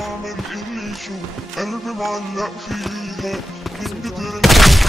اعمل اللي يشوف قلبي معلق فيها من كتر الحب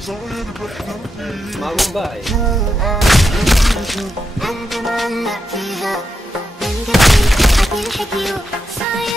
صاير بحلم فيها Maroon ba eh? شو اعمل اللي يشوف قلبي معلق فيها من قبل الحكي صاير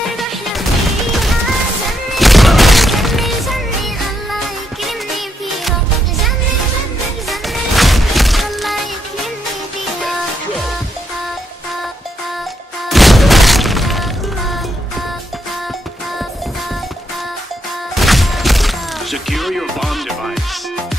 Secure your bomb device.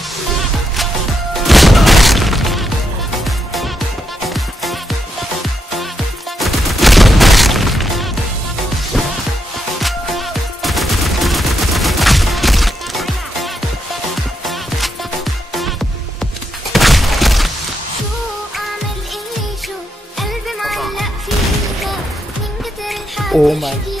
Oh my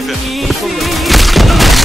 Pfeife.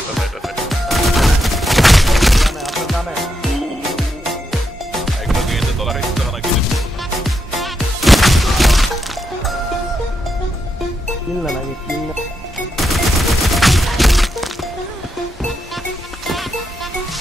Aspetta, aspetta, aspetta. Ecco che 500 dollari tutta la macchina. Kill na lagi, kill na.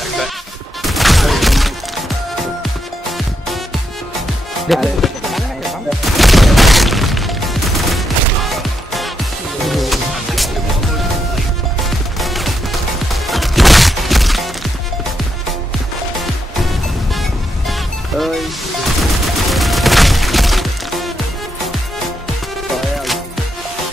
Ecco. Depo, Ai.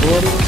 Vai,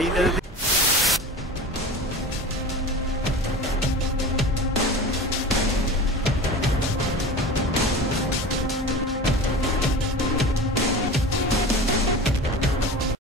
He knows